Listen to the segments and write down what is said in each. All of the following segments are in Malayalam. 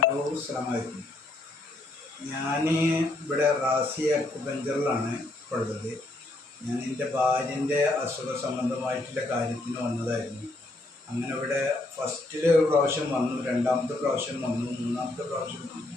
ഹലോ അസ്സലാമലൈക്കും. ഞാൻ ഇവിടെ റാസി അക്കുബഞ്ചറിലാണ് ഇപ്പോൾ ഉള്ളത്. ഞാൻ എന്റെ ഭാര്യന്റെ അസുഖ സംബന്ധമായിട്ടുള്ള കാര്യത്തിന് വന്നതായിരുന്നു. അങ്ങനെ ഇവിടെ ഫസ്റ്റിൽ ഒരു പ്രാവശ്യം വന്നു രണ്ടാമത്തെ പ്രാവശ്യം വന്നു മൂന്നാമത്തെ പ്രാവശ്യം വന്നു.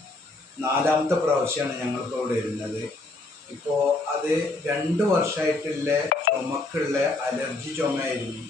നാലാമത്തെ പ്രാവശ്യമാണ് ഞങ്ങളിപ്പോൾ ഇവിടെ ഇരുന്നത് ഇപ്പോൾ അത് രണ്ട് വർഷമായിട്ടുള്ള ചുമക്കുള്ള അലർജി ചുമയായിരുന്നു.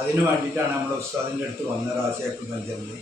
അതിന് വേണ്ടിയിട്ടാണ് നമ്മൾ ഉസ്താദിന്റെ അടുത്ത് വന്നത് റാസി അക്കുപഞ്ചറിൽ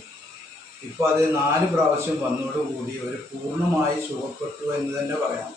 ഇപ്പോൾ അത് നാല് പ്രാവശ്യം വന്നതോടുകൂടി ഒരു പൂർണമായി സുഖപ്പെട്ടു എന്ന് തന്നെ പറയാം.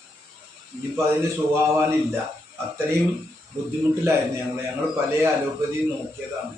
ഇനിയിപ്പോൾ അതിന് സുഖമാവാനില്ല. അത്രയും ബുദ്ധിമുട്ടിലായിരുന്നു ഞങ്ങൾ ഞങ്ങൾ പല അലോപ്പതി നോക്കിയതാണ്.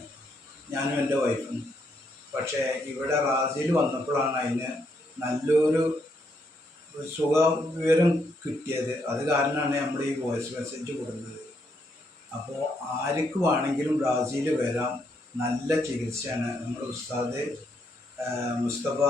ഞാനും എന്റെ വൈഫും. പക്ഷേ ഇവിടെ റാസിയിൽ വന്നപ്പോഴാണ് അതിന് നല്ലൊരു സുഖ വിവരം കിട്ടിയത്. അത് കാരണമാണ് നമ്മൾ ഈ വോയിസ് മെസ്സേജ് കൊടുക്കുന്നത് അപ്പോൾ ആർക്ക് വേണമെങ്കിലും റാസിയിൽ വരാം. നല്ല ചികിത്സയാണ്. നമ്മുടെ ഉസ്താദ് മുസ്തഫ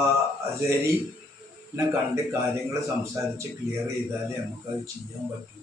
അസേരിനെ കണ്ട് കാര്യങ്ങൾ സംസാരിച്ച് ക്ലിയർ ചെയ്താലേ നമുക്കത് ചെയ്യാൻ പറ്റൂ.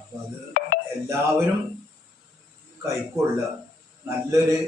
അപ്പോൾ അത് എല്ലാവരും കൈക്കൊള്ളുക. നല്ലൊരു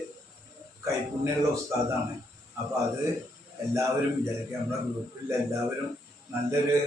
കൈപ്പുണ്യമുള്ള ഉസ്താദാണ്. അപ്പോൾ അത് എല്ലാവരും വിചാരിക്കുക നമ്മുടെ ഗ്രൂപ്പിൽ എല്ലാവരും നല്ലൊരു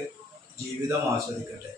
ജീവിതം ആസ്വദിക്കട്ടെ.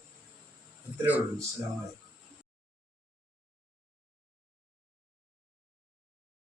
ഇത്രയേ ഉള്ളൂ. വലൈക്കും